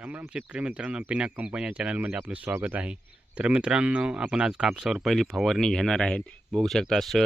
राम राम शेतकरी मित्रांनो पिनाक कंपनी या चॅनलमध्ये आपलं स्वागत आहे. तर मित्रांनो आपण आज कापसावर पहिली फवारणी घेणार आहेत. बघू शकता स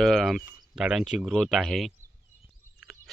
झाडांची ग्रोथ आहे.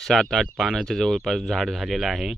सात आठ पानाचं जवळपास झाड झालेलं आहे.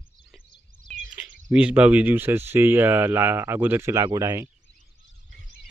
वीस बावीस दिवसाची ला अगोदरची लागवड आहे.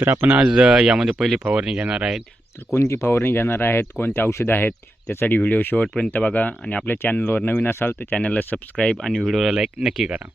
तर आपण आज यामध्ये पहिली फवारणी घेणार आहेत. तर कोणती फवारणी घेणार आहेत कोणते औषधं आहेत त्यासाठी व्हिडिओ शेवटपर्यंत बघा. आणि आपल्या चॅनलवर नवीन असाल तर चॅनलला सबस्क्राईब आणि व्हिडिओला लाईक नक्की करा.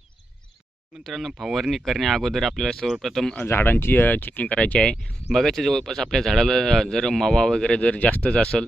मित्रांनो फवारणी करण्या अगोदर आपल्याला सर्वप्रथम झाडांची चेकिंग करायची आहे. बघायचं जवळपास आपल्या झाडाला जर मावा वगैरे जर जास्तच असेल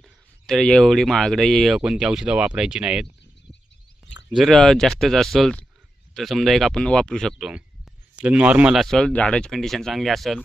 तर एवढी महागडी कोणती औषधं वापरायची नाहीत. जर जास्तच असेल तर समजा एक आपण वापरू शकतो. जर नॉर्मल असेल झाडाची कंडिशन चांगली असेल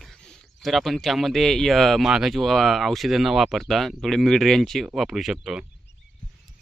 तर आपण त्यामध्ये महागाची औषधं न वापरता थोडे मिड रेंजची वापरू शकतो.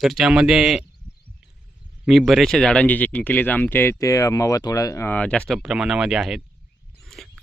तर त्यामध्ये मी बरेचशा झाडांची चेकिंग केली तर आमच्या इथे मावा थोडा जास्त प्रमाणामध्ये आहेत.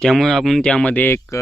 त्यामुळे आपण त्यामध्ये एक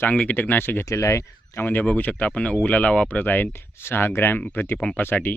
चांगले कीटकनाशक घेतलेलं आहे. त्यामध्ये बघू शकता आपण उलाला वापरत आहेत सहा ग्रॅम प्रतिपंपासाठी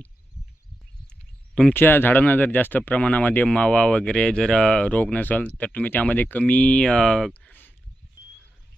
तुमच्या झाडांना जर जास्त प्रमाणामध्ये मावा वगैरे जर रोग नसेल तर तुम्ही त्यामध्ये कमी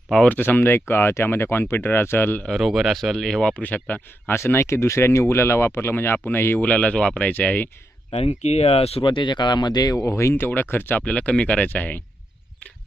पावरचं समजा एक त्यामध्ये कॉन्पिटर असेल रोगर असेल हे वापरू शकता. असं नाही की दुसऱ्यांनी उलाला वापरलं म्हणजे आपणही उलालाच वापरायचं आहे. कारण की सुरुवातीच्या काळामध्ये होईन तेवढा खर्च आपल्याला कमी करायचा आहे.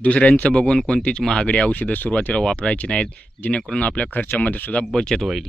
दुसऱ्यांचं बघून कोणतीच महागडी औषधं सुरुवातीला वापरायची नाहीत जेणेकरून आपल्या खर्चामध्ये सुद्धा बचत होईल.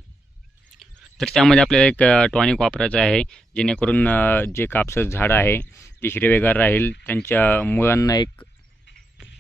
तर त्यामध्ये आपल्याला एक टॉनिक वापरायचं आहे जेणेकरून जे कापसाचं झाड आहे ते हिरवेगार राहील त्यांच्या मुळांना एक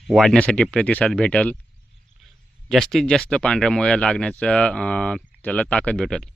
वाढण्यासाठी प्रतिसाद भेटेल. जास्तीत जास्त पांढऱ्या मुळ्या लागण्याचं त्याला ताकद भेटेल.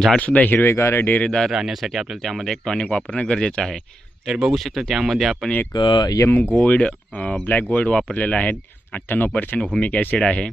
झाडसुद्धा हिरवेगार डेरेदार राहण्यासाठी आपल्याला त्यामध्ये एक टॉनिक वापरणं गरजेचं आहे. तर बघू शकता त्यामध्ये आपण एक यम गोल्ड ब्लॅक गोल्ड वापरलेलं आहे. अठ्ठ्याण्णव पर्सेंट हुमिक ॲसिड आहे.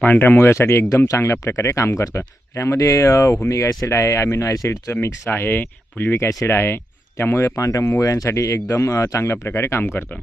पांढऱ्या मुळ्यासाठी एकदम चांगल्या प्रकारे काम करतं. त्यामध्ये हुमिक ॲसिड आहे अमिनो ॲसिडचं मिक्स आहे फुलविक ॲसिड आहे. त्यामुळे पांढऱ्या मुळ्यांसाठी एकदम चांगल्या प्रकारे काम करतं.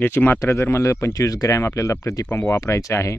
याची मात्रा जर मला पंचवीस ग्रॅम आपल्याला प्रतिपंप वापरायचं आहे.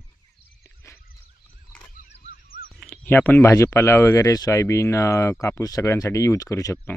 हे आपण भाजीपाला वगैरे सोयाबीन कापूस सगळ्यांसाठी यूज करू शकतो.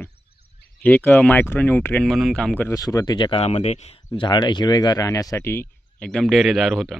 हे एक मायक्रो न्यूट्रिएंट म्हणून काम करतं सुरुवातीच्या काळामध्ये. झाड हिरवेगार राहण्यासाठी एकदम डेरेदार होतं.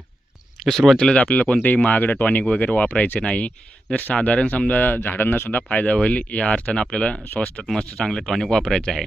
तर सुरुवातीलाच आपल्याला कोणतेही महागडं टॉनिक वगैरे वापरायचे नाही. जर साधारण समजा झाडांनासुद्धा फायदा होईल या अर्थानं आपल्याला स्वस्तात मस्त चांगलं टॉनिक वापरायचं आहे.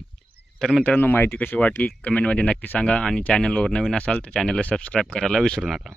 तर मित्रांनो माहिती कशी वाटली? कमेंटमध्ये नक्की सांगा आणि चॅनलवर नवीन असाल तर चॅनलला सबस्क्राईब करायला विसरू नका.